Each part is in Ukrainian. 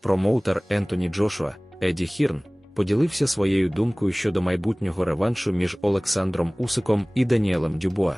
Промоутер Ентоні Джошуа, Еді Хірн, поділився своєю думкою щодо майбутнього реваншу між Олександром Усиком і Даніелем Дюбуа.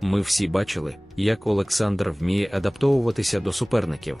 Ми всі бачили, як Олександр вміє адаптовуватися до суперників.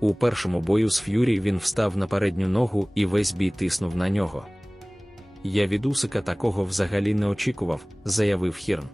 У першому бою з Ф'юрі він встав на передню ногу і весь бій тиснув на нього. Я від Усика такого взагалі не очікував, заявив Хірн.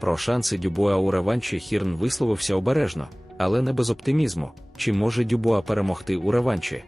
Про шанси Дюбуа у реванші Хірн висловився обережно, але не без оптимізму, чи може Дюбуа перемогти у реванші.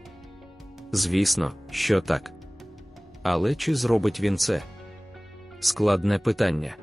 Звісно, що так. Але чи зробить він це? Складне питання.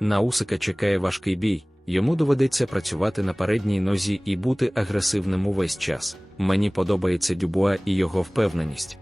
На Усика чекає важкий бій, йому доведеться працювати на передній нозі і бути агресивним увесь час. Мені подобається Дюбуа і його впевненість.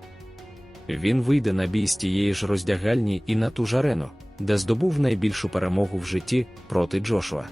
Він вийде на бій з тієї ж роздягальні і на ту ж арену, де здобув найбільшу перемогу в житті проти Джошуа.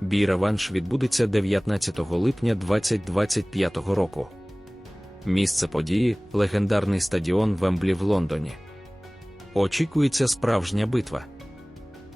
Бій реванш відбудеться 19 липня 2025 року. Місце події легендарний стадіон Вемблі в Лондоні. Очікується справжня битва.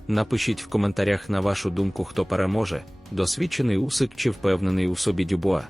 Напишіть в коментарях на вашу думку, хто переможе, досвідчений усик чи впевнений у собі Дюбуа.